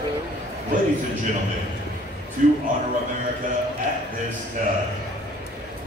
Ladies and gentlemen, to honor America at this time,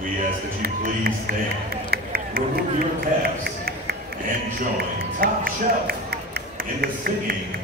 we ask that you please stand, remove your caps, and join Top Shelf in the singing